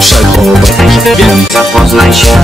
wszechobecny Wiem, zapoznaj się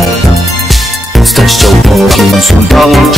z treścią pokonsultowaną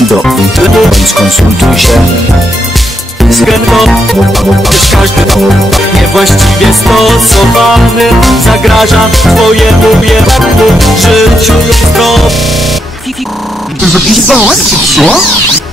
Do internetu bądź skonsultuj się z gębą Gdyż każdy niewłaściwie stosowany. Zagraża twojemu jednemu życiu zdrowiu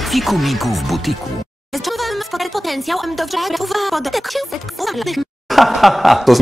Fikumiku w butiku. Wyczuwam w potencjał, am dobrze uwagę do się seksualnych. To.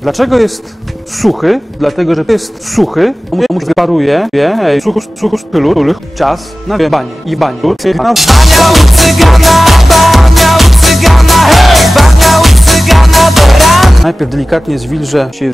Dlaczego jest suchy? Dlatego, że jest suchy, mózg paruje, wie, ej, suchu, suchu, tylu, czas na banie i banie. Bania u cygana, bania u cygana, hej! Bania u cygana do rana. Najpierw delikatnie zwilżę się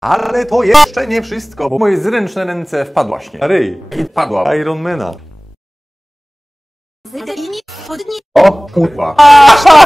Ale to jeszcze nie wszystko, bo moje zręczne ręce wpadła śnie. Ryj. I padła Ironmana. O kurwa.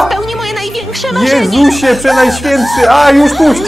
Spełni moje największe marzenie. Jezusie przenajświętszy! A, już puść!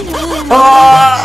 A,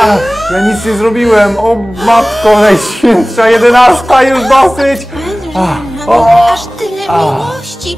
a, ja nic nie zrobiłem! O matko najświętsza, jedenasta, już dosyć! Aż tyle miłości.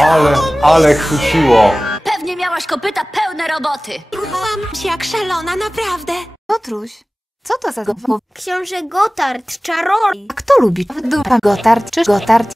Ale, ale chwyciło! Pewnie miałaś kopyta pełne roboty. się jak szalona, naprawdę. Piotruś, co to za głowa? Książę Gotard, czarol. A kto lubi dupa Gotard czy Gotard?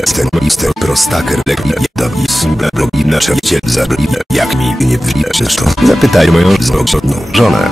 Jestem minister prostaker lekmi dawni suba robi nasze cię zabrinę. Jak mi nie wniesiesz to zapytaj moją złożoną żonę.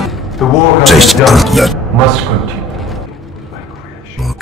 Cześć, to ja.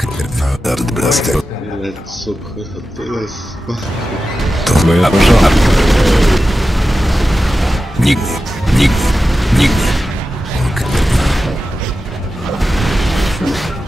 Kurwa, Dart Blaster. To moja żona. Nigdy, nigdy, nigdy.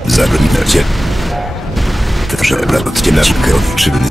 Zabrinę cię. Cię na odczynny.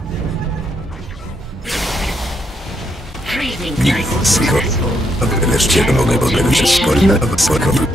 Nigdy, psycho. Wreszcie mogę podlewić szkolne w spokoju.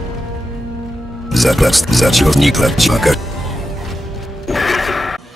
Zaraz zaciągnik dziwaka.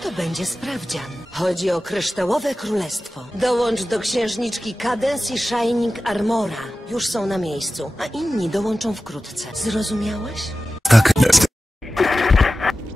To będzie sprawdzian. Chodzi o kryształowe królestwo. Dołącz do księżniczki Cadence i Shining Armora. Już są na miejscu, a inni dołączą wkrótce. Zrozumiałeś? Tak jest.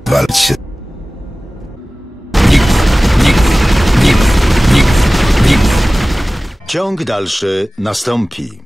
Walcz się. Ciąg dalszy nastąpi.